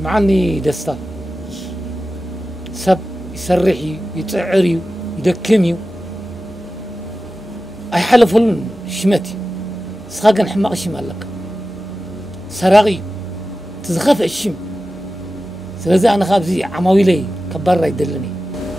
سمعني دستا. سب يسرح يتعر يدكم أي حلف شمتي. سخاقن حماق شي مالك سراغي تزخف الشم. سلازي أنا خابزي عماويلي كبار راي دلني.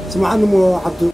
سمعني مو عبدو.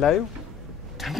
ከላዩ ደንበ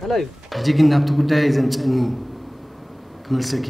ከላዩ ሕጂ ግን ናብቲ ጉዳይ ዘምፅአኒ ክመልሰኪ።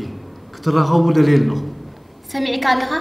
ክትራኸቡ ደልየ ኣለኹ ሰሚዕካ ኣለኻ?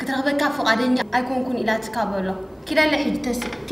ክትረኽበካ ፈቓደኛ ኣይኮንኩን ኢላ ትካበሎ። ኪዳላይ ሕጂ ተስ ኤታ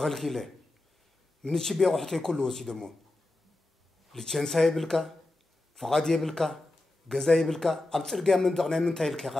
ተኸልኪለ ምንቺ ቤ ኣቑሑተይ ኩሉ ወሲዶ እሞ ልቸንሳ የብልካ ፍቓድ የብልካ ገዛ የብልካ ኣብ ፅርግያ መንደቕ ናይ ምንታይ ኢልካ ኢኻ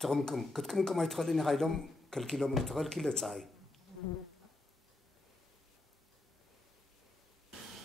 ትቕምቅም ክትቅምቅም ኣይትኽእልን ኢኻ ኢሎም ከልኪሎም ተኸልኪለ ፀሃይ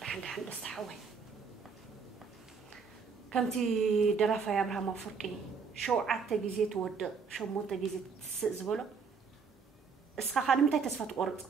ድሓን ድሓን ደስታ ሓወይ ከምቲ ደራፋይ ኣብርሃም ኣፈርቂ ሸውዓተ ግዜ ትወድቕ ሸሞንተ ግዜ ትስእ ዝበሎ እስኻ ካ ንምንታይ ተስፋ ትቆርፅ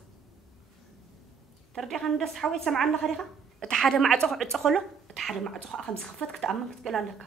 ተረዲእኻ ንደስ ሓወይ ሰምዓና ኸዲኻ እቲ ሓደ ማዕፆ ክዕፆ ከሎ እቲ ሓደ ማዕፆ ከዓ ከም ዝኽፈት ክትኣመን ክትክእል ኣለካ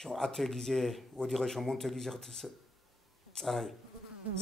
ሸውዓተ ግዜ ወዲቐ ሸሞንተ ግዜ ክትስእ ፀሃይ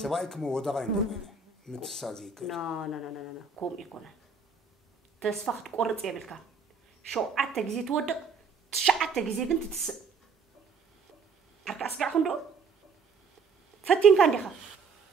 ሰብኣይ ክሞ ወደቓ እንደ ኮይነ ምትሳእ ዘይክእል ኖ ኖ ኖ ኖ ኖ ከምኡ ይኮነን ተስፋ ክትቆርፅ የብልካ ሸውዓተ ግዜ ትወድቕ ትሽዓተ ግዜ ግን ትትስእ ዓርካ ኣስጋዕኹ ዶ ፈቲንካ እንዲኻ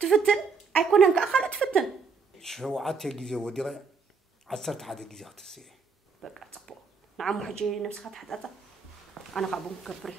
ትፍትን ኣይኮነን ከዓ ካልእ ትፍትን شوعت جزء ودرا عصرت حدا جزء ختصيه بقى تقبل. نعم حجي نفس خط حتى أنا قابو كبري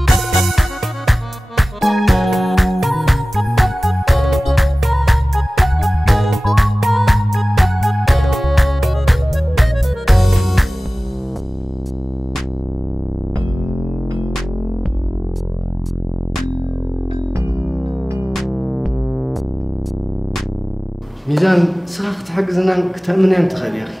كتاب من أنت خلي يا أخي.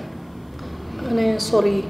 أنا سوري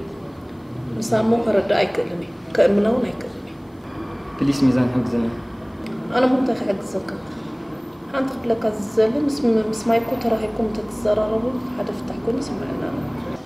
مسامو أرد أيكلني. كأمنا ولا أيكلني بليس ميزان حجزنا أنا مو تاخي حجزك أنت قبلك الزلم اسم مس ما يكون ترى هيكون تتزرروا حد فتح كون سمعنا.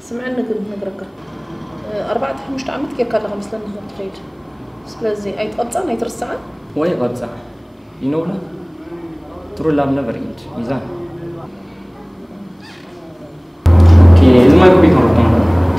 سمعنا قلنا نقرأك أه، أربعة حمشت عمت كيف كان لها مثلا تخيل. سلازي أي تقطع؟ أي ترسع؟ وي قطع. ينولا ترو لام نفر ميزان.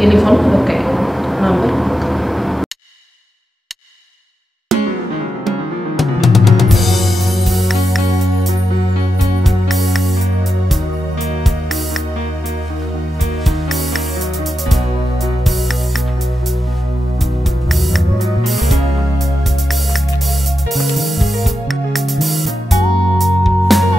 Ele falou, né?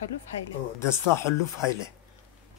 حلوف هايلة ደስታ ሕሉፍ ሃይለ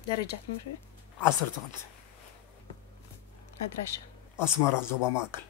درجة مشي ዓሰርተ ክልተ أدرشة ኣስመራ ዞባ ማእከል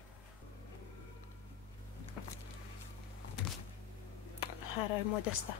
هاراي مو دستا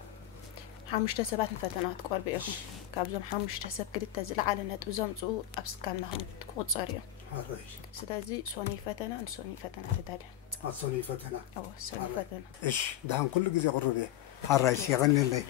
ሓሙሽተ ሰባት ንፈተናት ክቐርቡ ኢኹም ካብዞም ሓሙሽተ ሰብ ክልተ ዝለዓለ ነጥቢ ዘምፅኡ ኣብ ስካልናኹም ክቁፀር እዮም ሃረይ ስለዚ ሶኒ ፈተና ንሶኒ ፈተና ተዳልያ ኣሶኒ ፈተና ኣዎ ሶኒ ፈተና እሺ ድሃን ኩሉ ግዜ ቅሩብ እየ الرئيس يغني الليل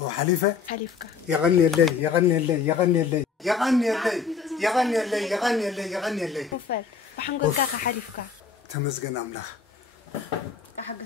وحليفة حليفك. يغني الليل يغني الليل يغني الليل يغني الليل. يغني اللي يغني لي يغني اللي لي بحنقول كاكا لي يا أملاخ لي يا حق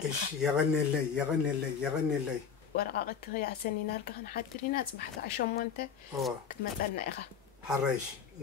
لي إيش؟ يغني لي يغني لي يغني لي ورقة تغيع سنين لي حدرينا صبحت عشان وانت كنت متأنا إخا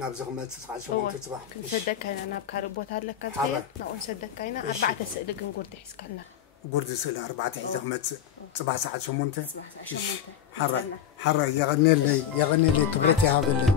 ናብዚ ክመፅእ ሰዓት እዎ ሸሞንተ ፅባሕ ክንሰደካ ኢና ናብ ካልእ ቦታ ኣለካ ሓባይ። ዝኸየድ ናብኡ ንሰደካ ኢና ኣርባዕተ ስእሊ ግን ጉርዲ ሒዝካልና ጉርዲ ስእሊ ኣርባዕተ ሒዘ ክመፅእ ፅባሕ ሰዓት ሸሞንተ ፅባሕ ሰዓት እሺ ሸሞንተ ሓራይ መፅእና። ሓራይ የቐኒለይ የቐኒለይ ክብረት ይሃበለይ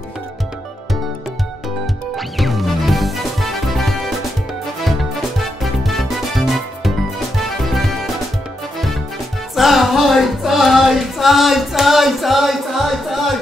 ፀሓይ ፀሓይ ፀሓይ ፀሓይ ፀሓይ ፀሓይ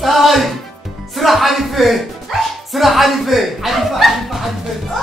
ፀሓይ سرا حليفة. سرا حليفة. حليفة حليفة حليفة.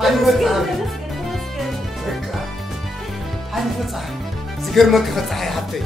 حليفة حليفة زكر ما كفتحي حتي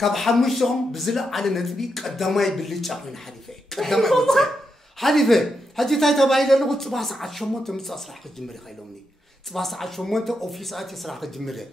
كاب حمشهم بزلع على نذبي قدماي بالليجا من حليفة. قدماي أيوة. حليفة هجي تاي تبعي لأنه قلت صباح ساعات شمون تمس اسرح كجمري خيلوني صباح ساعات شمون تا اوفيسات يسرح كجمري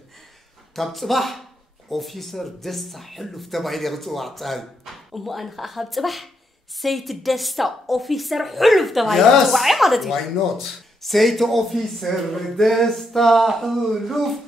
كاب صباح أوفيسر دس حلو في تبعي لي غتوا عطال أمو أنا خاخا بصباح say to desta officer حلف تبعي yes. تبعي مالتي why not say to officer desta حلف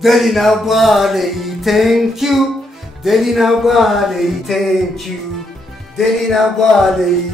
Deli now body, thank you. Deli now body, thank you. Deli now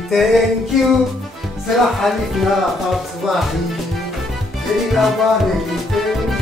thank you. now thank you.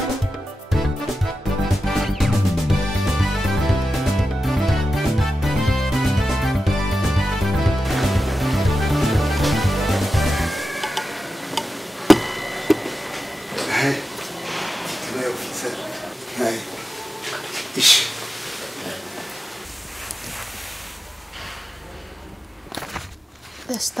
ደስታ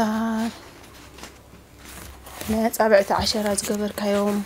ናይ ኣፃብዕቲ ዓሸራ ዝገበርካዮም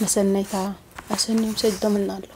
መሰነይታ ኣሰኒዮም ሰዲዶምልና ኣሎ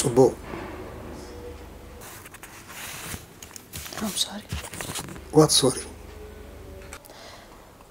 ፅቡቅ ኣም ሶሪ ዋት ሶሪ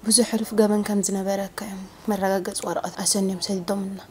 ብዙሕ ሕሉፍ ገበን ከም ዝነበረካ እዮም መረጋገፂ ወረቐት ኣሰኒዮም ሰዲዶምልና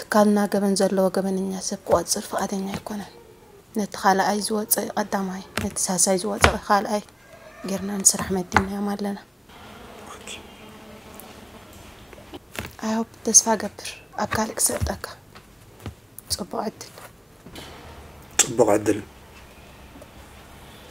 ትካልና ገበን ዘለዎ ገበነኛ ሰብ ክቆፅር ፍቓደኛ ኣይኮነን ነቲ ካልኣይ ዝወፅእ ቀዳማይ ነቲ ሳሳይ ዝወፅእ ካልኣይ ጌርና ንስራሕ መዲናዮም ኣለና ኣይሆፕ ተስፋ ገብር ኣብ ካልእ ክሰጠካ ፅቡቅ ዕድል ፅቡቅ ዕድል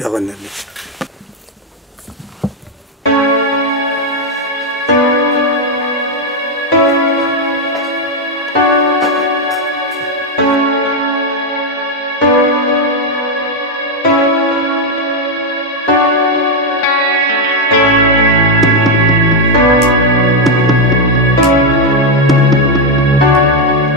ይቐነኒ ኣንታ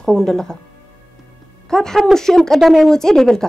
ትኸውን ዘለኻ ካብ ሓሙሽኦም ቀዳማይ ወፅአ ደይበልካ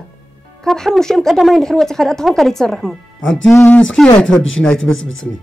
ካብ ሓሙሽኦም ቀዳማይ ድሕሪ ወፂኻ ዳ እትኾንካ ደይ ትሰርሕ ሞ ኣንቲ እስኪ ኣይትረብሽን ኣይትበፅብፅኒ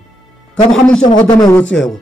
ካብ ሓሙሽቶም ቀዳማይ ወፅዮ እየ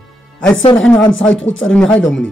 ኣይትሰርሕን ኢኻ ንስኻ ኣይትቁፀርን ኢኻ ኢሎምኒ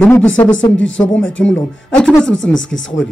ሎሚ ብሰበሰብ እንዲ ሰቦም ኣእትዮም ኣለኹም ኣይትበፅብፅኒ እስኪ ስኽበል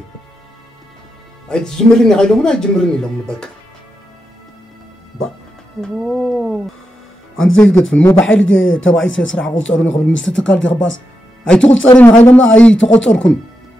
ኣይትጅምርን ኢኻ ኢሎምኒ ኣይጅምርን ኢሎምኒ በቃ ኣንቲ ዘይትገድፍን ሞ ብሓይሊ ተባኢሰ ስራሕ ቁፀሩን ይኽብል ምስቲ ትካል ትኽባስ ኣይትቁፀርን ኢኻ ኢሎምና ኣይተቆፀርኩን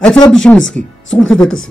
ኣይትረብሽን እስኪ ስኹል ክደቅሲ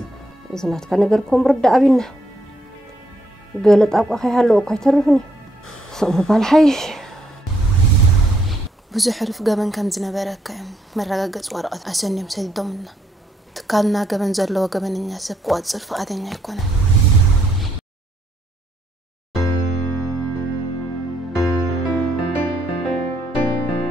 እዚ ናትካ ነገር ከም ርዳእ ኣብና ገለ ጣቋ ከይሃለዎ እኳ ኣይተርፍን እዩ ሰሙ ባል ሓይሽ ብዙሕ ሕሉፍ ገበን ከም ዝነበረካ እዮም መረጋገፂ ወረቐት ኣሰኒዮም ሰዲዶምልና ትካልና ገበን ዘለዎ ገበነኛ ሰብ ክቆፅር ፍቓደኛ ኣይኮነን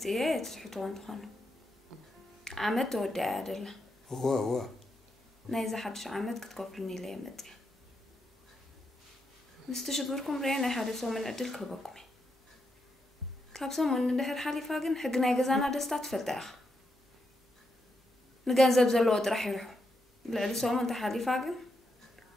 መምፅኤ ትትሕትዎ እንትኾኑ ዓመት ተወዳእያ ደላ እወ እወ ናይዚ ሓድሽ ዓመት ክትከፍሉኒ ኢለ እየ መፅእ ምስ ትሽግርኩም ርአ ናይ ሓደ ሰሙን ዕድል ክህበኩም እየ ካብ ሰሙን ንድሕር ሓሊፋ ግን ሕጊ ናይ ገዛና ደስታ ትፈልጣ ኢኻ ንገንዘብ ዘለዎ ጥራሕ ይርሑ ልዕሊ ሰሙን ተሓሊፋ ግን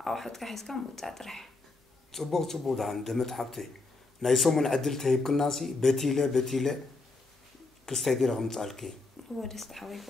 ኣቑሑትካ ሒዝካ ምውፃእ ጥራሕ እዩ ፅቡቅ ፅቡቅ ድሓን ደመት ሓብተይ ናይ ሰሙን ዕድል ተሂብክና ሲ በቲለ በቲለ تستيدي رغم تسألكي هو دست حويك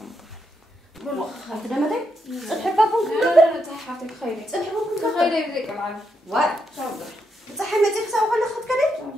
بمقال خاف دمتك تحب بابونك لا لا تحبتك خيري تحب بابونك خيري بديك العالم وات شاوضح بتحب متي خسا وخلي خد كده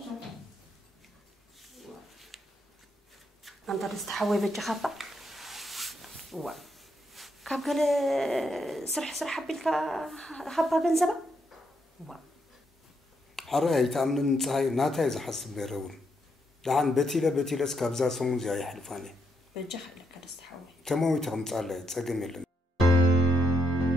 أنت دست حوي بجي خفا وا كاب قال سرح سرح حبيلك حبا بنزبا وا حرا يتأمن نتهاي ناتاي زحس بيرون دعان بتيلا بتيلا سكابزا سونز يا يحلفاني بجح لك تستحوي تموي تغمت على تسقم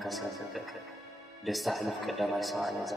ምክንያቱ ምን ምዃንካ ስለዘበቀ ደስታ ሕልፍ ቀዳማይ ሰብኣይ ነዛ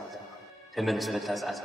ተመልስ በታ ፃዕፃ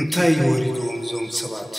እንታይ ወሪዶም እዞም ሰባት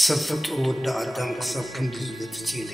ሰብ ፍጡር ወዲ ኣዳም ክሳብ ክንዲ ዝበትት ኢኻ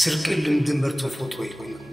ስርቂ ልምዲ እምበር ተፈጥሮ ኣይኮነን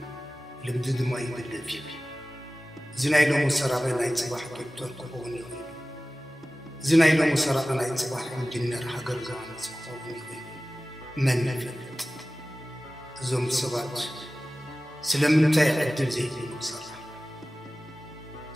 ልምዲ ድማ ይግለፍ እዩ እዚ ናይ ሎሚ ሰራቐ ናይ ፅባሕ ዶክተር ክኸውን ይኽእል እዩ እዚ ናይ ሎሚ ሰራቐ ናይ ፅባሕ ኢንጂነር ሃገር ዝሃነፅ ክኸውን ይኽእል እዩ መን ይፈልጥ እዞም ሰባት ስለምንታይ ዕድል ዘይብሉ ሰራ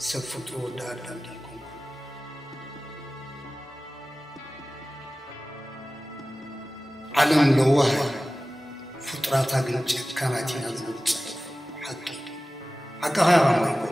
ሰብ ፍጡር ወዲ ኣዳም ደይኮንኩ ዓለም ለዋህ ፍጡራታ ግን ጨካናት ኢና ዝብል ፅሑፍ ሓቂ ሓቂ ኸያማይኮ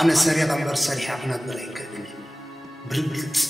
ኣነ ሰሪቐ እምበር ሰሪሐ ክነብር ኣይክእልን እየ ብርግፅ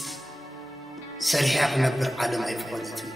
ሰሪሐ ክነብር ዓለም ኣይፍቐደትን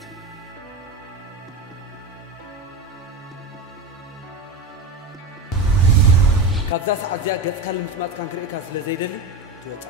ካብዛ ሰዓት እዚኣ ገፅካ ንምጥማጥካን ክርእካ ስለ ዘይደሊ ትወፃ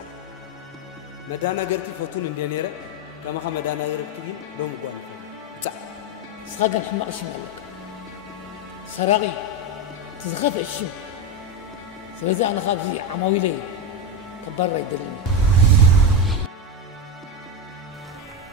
መዳናገርቲ ፈቱን እንደ ነይረ ከማኻ መዳናገርቲ ግን ሎሚ ጓል ውፃእ ንስኻ ግን ሕማቕ ሽም ኣለካ ሰራቂ ትዝኸፍአ ሽም ስለዚ ኣነ ካብዚ ዓማዊለይ ከባራ ይደልኒ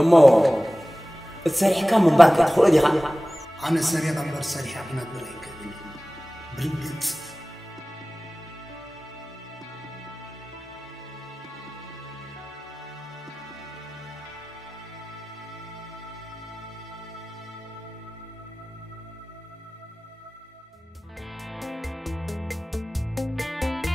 እሞ እትሰሪሕካ ምንባር ክትኽእሉ ዲኻ ኣነ ሰሪቐ እምበር ሰሪሐ ክነብር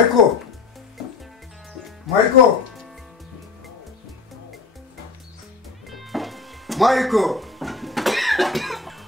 مايكو مايكو مايكو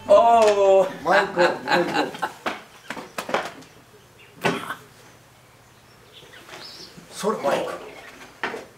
اوه مايكو سوري مايكو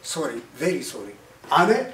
سوري فيري سوري أنا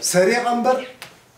سريع انبر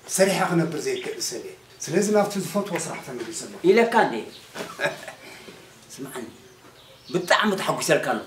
سريع اغنبر زي كأسلي سلازم افتوز فوت وصراحة النبي صلى الله عليه وسلم إلا كان اسمعني ብጣዕሚ ተሓጒሰልካ ኣሎ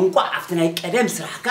እንኳ ኣብቲ ናይ ቀደም ስራሕካ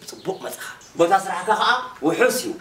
ብፅቡቅ መፅኻ ቦታ ስራሕካ ከዓ ውሑስ እዩ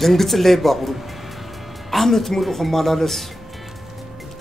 ደንግፅለይ ባቑሩ ዓመት ሙሉእ ክመላለስ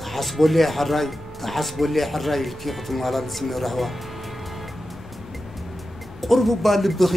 ኣሓስቦለይ ሕራይ ኣሓስቦለይ ሕራይ ኢልኪ ክትመላለስ ንረህዋ ቁርብ እባ ልብኺ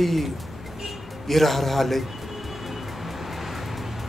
ይራህርሃለይ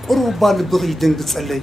ቁርብ እባ ልብኺ ይደንግፀለይ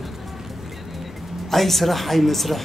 ኣይ ስራሕ ኣይ መስርሕ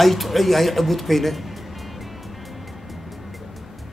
ኣይ ጥዑይ ኣይ ዕቡጥ ኮይነ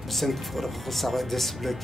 ብሰንኪ ፍቅሪ ክክሳቐ ደስ ብለኪ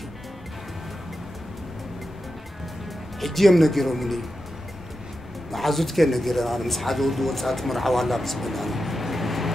ሕጂ እዮም ነጊሮምኒ መሓዙትከ ነጊረና ምስ ሓደ ወዲ ወፃእቲ ምርዓዋላ ምስ በላኒ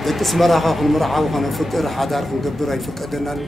ደቂስ መራኻ ክንምርዓው ኾነ ፍቅር ሓዳር ክንገብር ኣይፍቀደናኒ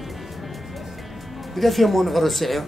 ብገፊኦም ወንዑ ረሲዕዮ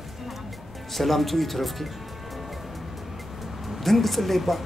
ሰላምቱ ይትረፍኪ ደንግፅለይ ባ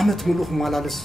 ዓመት ሙሉእ ክመላለስ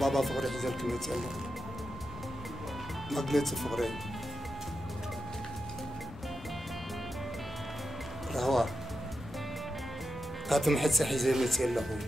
بابا فقري حزال كلمت علي ما قلت فقري. رهوة. قاتم حد سحي زي ما تسأل لهم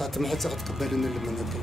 قاتم حد سحي تقبلني لما نتقل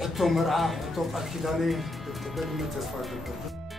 حتو مرعاح حتو قد كداني تقبلني تسفى تقبلني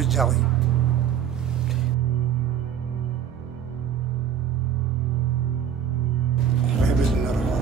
Vitelli. Hepimizin araba.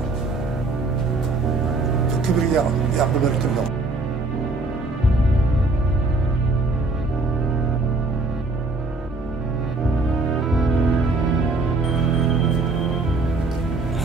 Kibriya yaklı merkezde.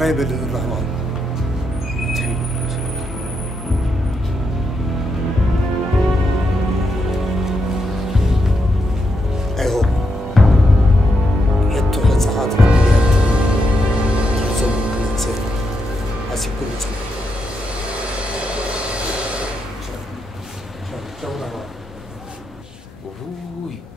Rebelin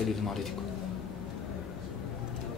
السليل مالتي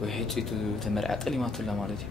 وحيت تمرعت كلمات الله مالتي